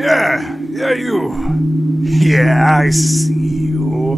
are you? Yeah, I see you.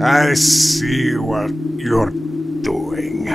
I see what you're doing.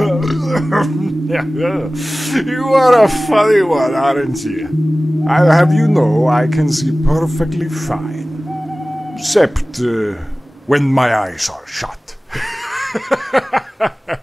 you are a funny one, aren't you? I'll have you know I can see perfectly fine. Except uh, when my eyes are shut.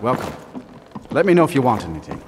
Welcome. Let me know if you want anything.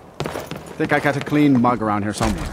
Think I got a clean mug around here somewhere.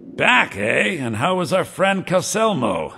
Back, eh? And how was our friend Calcelmo?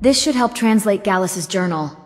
This should help translate Gallus's journal.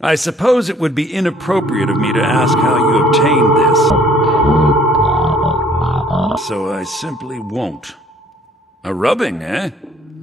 I suppose it would be inappropriate of me to ask how you obtained this. So I simply won't. A rubbing, eh?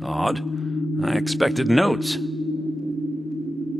Odd. I expected notes.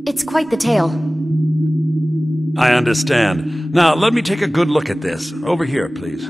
It's quite the tale. I understand. Now, let me take a good look at this. Over here, please.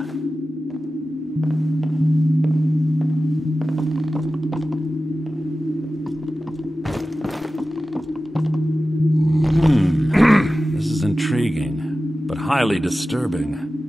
Hmm. this is intriguing, but highly disturbing.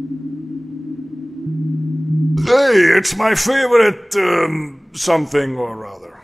Hey, it's my favorite, um, something or other.